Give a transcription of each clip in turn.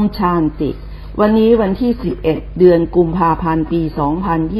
มชานติ วันนี้วันที่ 11 เดือนกุมภาพันธ์ ปี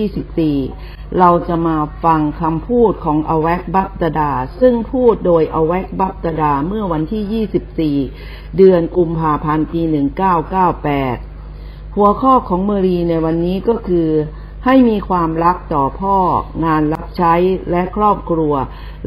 2024 เราจะมาฟังคำพูดของอแวกบัตดา ซึ่งพูดโดยอแวกบัตดาเมื่อวันที่ 24 เดือนกุมภาพันธ์ ปี 1998 หัวข้อของเมรีในวันนี้ก็คือให้มีความรักต่อพ่อ งานรับใช้และครอบครัว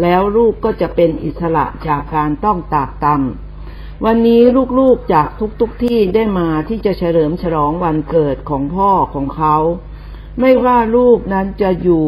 แล้วลูกก็จะเป็นอิสระจากการต้องตากตำ วันนี้ลูกๆจากทุกๆทที่ได้มาที่จะเฉลิมฉลองวันเกิดของพ่อของเขา ไม่ว่าลูกนั้นจะอยู่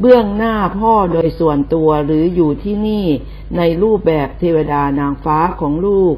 เบื้องหน้าพ่อโดยส่วนตัวหรืออยู่ที่นี่ในรูปแบบเทวดานางฟ้าของลูก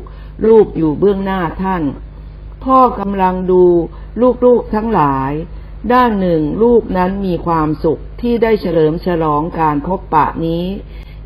ลูกอยู่เบื้องหน้าท่าน พ่อกำลังดูลูกๆทั้งหลาย ด้านหนึ่งลูกนั้นมีความสุขที่ได้เฉลิมฉลองการพบปะนี้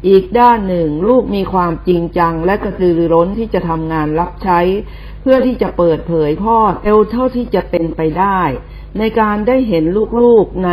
อีกด้านหนึ่ง ลูกมีความจริงจัง และกระตือรือร้นที่จะทำงานรับใช้ เพื่อที่จะเปิดเผยพ่อเอลเท่าที่จะเป็นไปได้ ในการได้เห็นลูกๆใน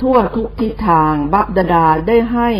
ทั่วทุกทิศทางบับดาดาได้ให้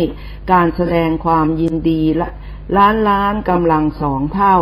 การแสดงความยินดีละล้านล้านกำลังสองเท่า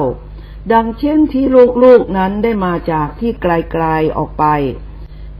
ดังเช่นที่ลูกๆนั้นได้มาจากที่ไกลๆออกไป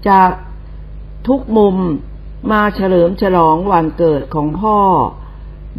จากทุกมุมมาเฉลิมฉลองวันเกิดของพ่อ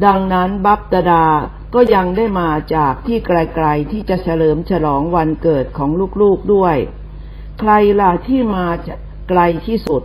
ดังนั้นบับดาดาก็ยังได้มาจากที่ไกลๆที่จะเฉลิมฉลองวันเกิดของลูกๆด้วย ใครล่ะที่มาจะไกลที่สุด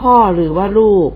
พ่อหรือว่าลูก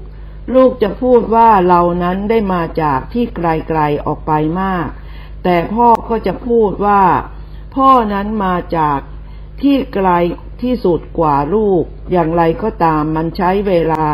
ลูกจะพูดว่าเรานั้นได้มาจากที่ไกลๆออกไปมาก แต่พ่อก็จะพูดว่า พ่อนั้นมาจากที่ไกลที่สุดกว่าลูก อย่างไรก็ตามมันใช้เวลา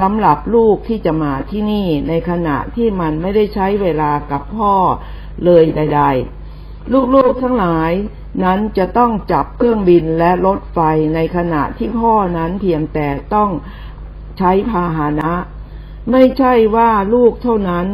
สำหรับลูกที่จะมาที่นี่ในขณะที่มันไม่ได้ใช้เวลากับพ่อเลยใด ๆ ลูกๆทั้งหลายนั้นจะต้องจับเครื่องบินและรถไฟในขณะที่พ่อนั้นเพียงแต่ต้องใช้พาหนะ ไม่ใช่ว่าลูกเท่านั้น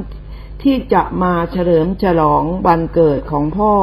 ที่จะมาเฉลิมฉลองวันเกิดของพ่อ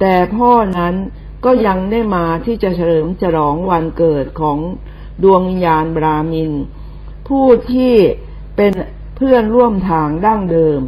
แต่พ่อนั้นก็ยังได้มาที่จะเฉลิมฉลองวันเกิดของดวงวิญญาณบรามิน ผู้ที่เป็นเพื่อนร่วมทางดั้งเดิม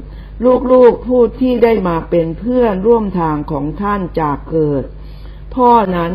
ลูกๆผู้ที่ได้มาเป็นเพื่อนร่วมทางของท่านจากเกิด พ่อนั้น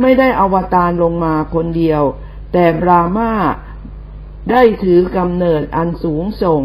ไม่ได้อวตารลงมาคนเดียว แต่บรามาได้ถือกำเนิดอันสูงส่ง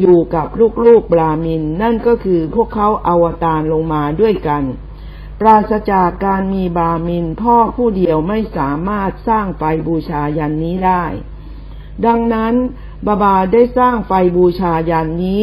อยู่กับลูกๆบรามิน นั่นก็คือพวกเขาอวตารลงมาด้วยกัน ปราศจากการมีบรามินพ่อผู้เดียวไม่สามารถสร้างไฟบูชายันนี้ได้ ดังนั้นบาบาได้สร้างไฟบูชายันนี้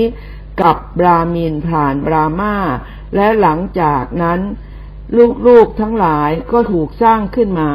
กับบรามินผ่านบรามาและหลังจากนั้น ลูกๆทั้งหลายก็ถูกสร้างขึ้นมา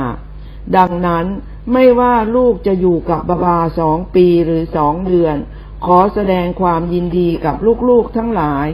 ดังนั้นไม่ว่าลูกจะอยู่กับบาบาสองปีหรือสองเดือน ขอแสดงความยินดีกับลูกๆทั้งหลาย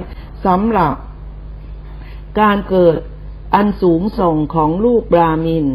สำหรับ การเกิดอันสูงส่งของลูกบรามิน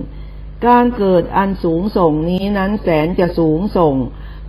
การเกิดอันสูงส่งนี้นั้นแสนจะสูงส่ง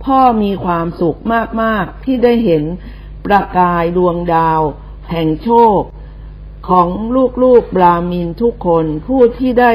พ่อมีความสุขมาก ๆ ที่ได้เห็นประกายดวงดาว แห่งโชค ของลูก ๆ บรามินทุกคนผู้ที่ได้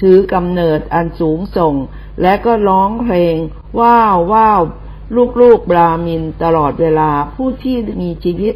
ถือกำเนิดอันสูงส่ง และก็ร้องเพลง ว้าวว้าวลูก ๆ บรามินตลอดเวลาผู้ที่มีชีวิต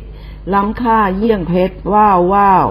ล้ำค่าเยี่ยงเพชรว้าวว้าว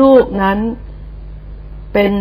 ลูกนั้นเป็น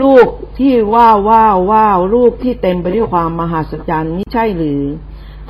ลูกที่ว้าวว้าวว้าวลูกที่เต็มไปด้วยความมหัศจรรย์นี่ใช่หรือ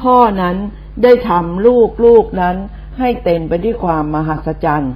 พ่อนั้นได้ทำลูกลูกนั้นให้เต็มไปด้วยความมหัศจรรย์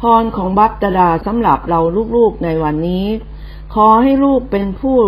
พรของบัพตดาสำหรับเราลูกๆในวันนี้ ขอให้ลูกเป็นผู้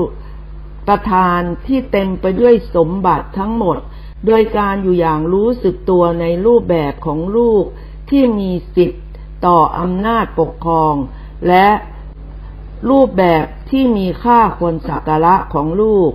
ประทานที่เต็มไปด้วยสมบัติทั้งหมด โดยการอยู่อย่างรู้สึกตัวในรูปแบบของลูกที่มีสิทธิ์ต่ออำนาจปกครอง และ รูปแบบที่มีค่าควรสักการะของลูก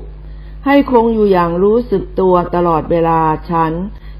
ให้คงอยู่อย่างรู้สึกตัวตลอดเวลาฉัน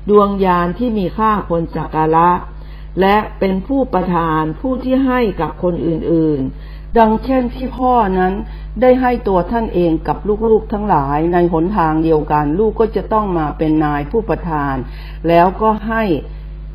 ดวงยานที่มีค่าควรสักการะ และเป็นผู้ประทานผู้ที่ให้กับคนอื่นๆ ดังเช่นที่พ่อนั้นได้ให้ตัวท่านเองกับลูกๆทั้งหลายในหนทางเดียวกัน ลูกก็จะต้องมาเป็นนายผู้ประทาน แล้วก็ให้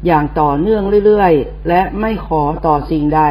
อย่างต่อเนื่องเรื่อยๆ และไม่ขอต่อสิ่งใด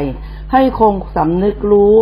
ให้คงสำนึกรู้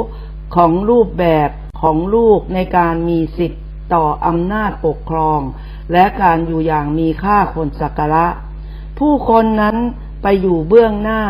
ของรูปแบบของลูกในการมีสิทธิ์ต่ออำนาจปกครอง และการอยู่อย่างมีค่าคนสักการะ ผู้คนนั้นไปอยู่เบื้องหน้า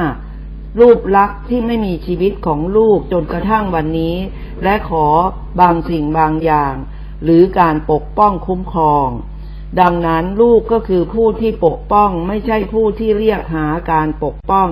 รูปลักษณ์ที่ไม่มีชีวิตของลูกจนกระทั่งวันนี้ และขอบางสิ่งบางอย่าง หรือการปกป้องคุ้มครอง ดังนั้นลูกก็คือผู้ที่ปกป้องไม่ใช่ผู้ที่เรียกหาการปกป้อง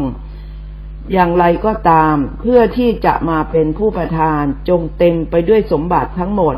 อย่างไรก็ตาม เพื่อที่จะมาเป็นผู้ประทานจงเต็มไปด้วยสมบัติทั้งหมด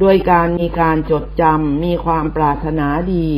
โดยการมีการจดจำมีความปรารถนาดี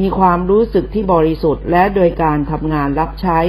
มีความรู้สึกที่บริสุทธิ์ และโดยการทำงานรับใช้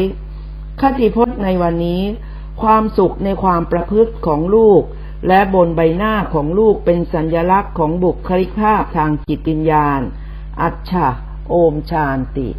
คติพจน์ในวันนี้ ความสุขในความประพฤติของลูก และบนใบหน้าของลูกเป็นสัญญลักษณ์ของบุคลิกภาพทางจิตวิญญาณ อัจฉะโอมชานติ